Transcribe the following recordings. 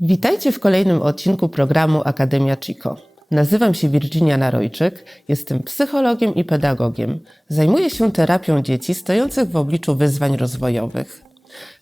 Witajcie w kolejnym odcinku programu Akademia Chico. Nazywam się Virginia Narojczyk, jestem psychologiem i pedagogiem. Zajmuję się terapią dzieci stojących w obliczu wyzwań rozwojowych.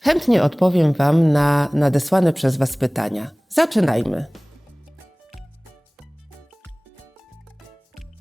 Chętnie odpowiem Wam na nadesłane przez Was pytania. Zaczynajmy.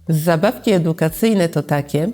Zabawki edukacyjne to takie,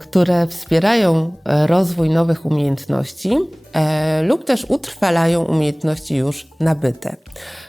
które wspierają e, rozwój nowych umiejętności e, lub też utrwalają umiejętności już nabyte.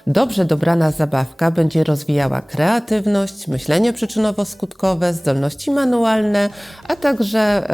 Dobrze dobrana zabawka będzie rozwijała kreatywność, myślenie przyczynowo-skutkowe, zdolności manualne, a także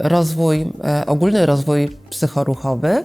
rozwój, e, ogólny rozwój psychoruchowy,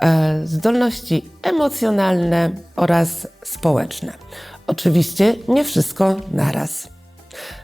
e, zdolności emocjonalne oraz społeczne. Oczywiście nie wszystko naraz.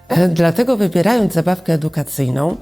E, Dlatego wybierając zabawkę edukacyjną,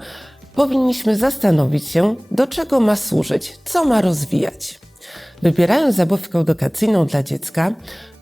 powinniśmy zastanowić się, do czego ma służyć, co ma rozwijać. Wybierając zabawkę edukacyjną dla dziecka,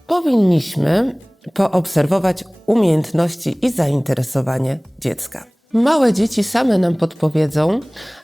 powinniśmy poobserwować umiejętności i zainteresowanie dziecka. Małe dzieci same nam podpowiedzą,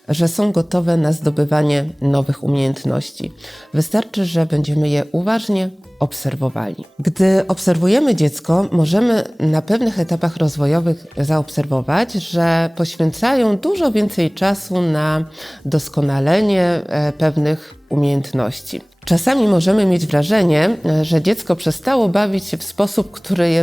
że są gotowe na zdobywanie nowych umiejętności. Wystarczy, że będziemy je uważnie obserwowali. Gdy obserwujemy dziecko, możemy na pewnych etapach rozwojowych zaobserwować, że poświęcają dużo więcej czasu na doskonalenie e, pewnych umiejętności. Czasami możemy mieć wrażenie, że dziecko przestało bawić się w sposób, który je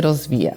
rozwija,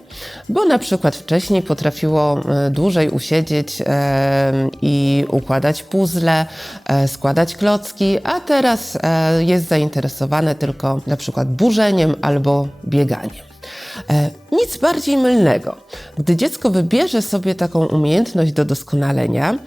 bo na przykład wcześniej potrafiło e, dłużej usiedzieć e, i układać puzzle, e, składać klocki, a teraz jest zainteresowane tylko na przykład burzeniem albo bieganiem. Nic bardziej mylnego. Gdy dziecko wybierze sobie taką umiejętność do doskonalenia,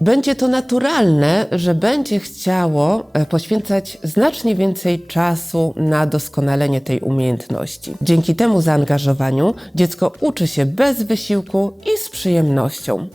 będzie to naturalne, że będzie chciało e, poświęcać znacznie więcej czasu na doskonalenie tej umiejętności. Dzięki temu zaangażowaniu dziecko uczy się bez wysiłku i z przyjemnością.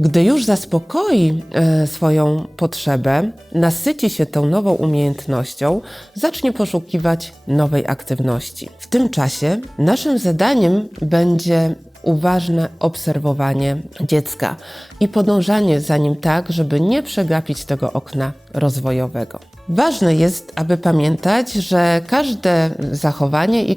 Gdy już zaspokoi e, swoją potrzebę, nasyci się tą nową umiejętnością, zacznie poszukiwać nowej aktywności. W tym czasie naszym zadaniem będzie uważne obserwowanie dziecka i podążanie za nim tak, żeby nie przegapić tego okna rozwojowego. Ważne jest, aby pamiętać, że każde zachowanie i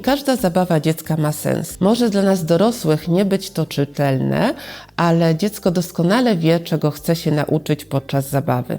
każda zabawa dziecka ma sens. Może dla nas dorosłych nie być to czytelne, ale dziecko doskonale wie, czego chce się nauczyć podczas zabawy.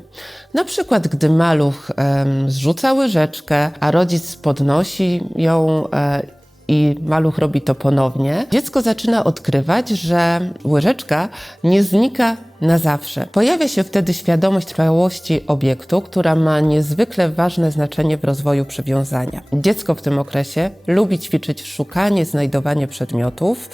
Na przykład, gdy maluch em, zrzuca łyżeczkę, a rodzic podnosi ją e, i maluch robi to ponownie, dziecko zaczyna odkrywać, że łyżeczka nie znika na zawsze. Pojawia się wtedy świadomość trwałości obiektu, która ma niezwykle ważne znaczenie w rozwoju przywiązania. Dziecko w tym okresie lubi ćwiczyć szukanie, znajdowanie przedmiotów,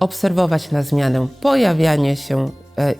obserwować na zmianę pojawianie się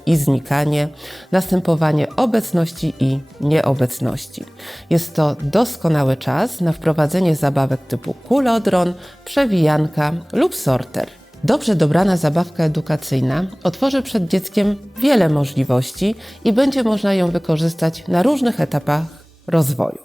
i znikanie, następowanie obecności i nieobecności. Jest to doskonały czas na wprowadzenie zabawek typu kulodron, przewijanka lub sorter. Dobrze dobrana zabawka edukacyjna otworzy przed dzieckiem wiele możliwości i będzie można ją wykorzystać na różnych etapach rozwoju.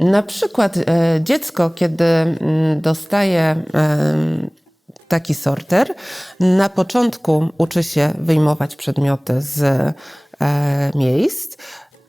Na przykład e, dziecko, kiedy mm, dostaje taki sorter. Na początku uczy się wyjmować przedmioty z e, miejsc,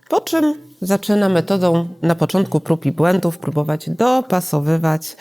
po czym zaczyna metodą na początku prób i błędów próbować dopasowywać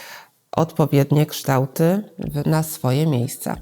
odpowiednie kształty na swoje miejsca.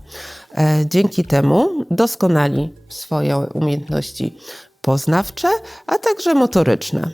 E, dzięki temu doskonali swoje umiejętności poznawcze, a także motoryczne.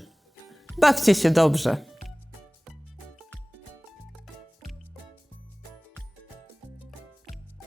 Bawcie się dobrze.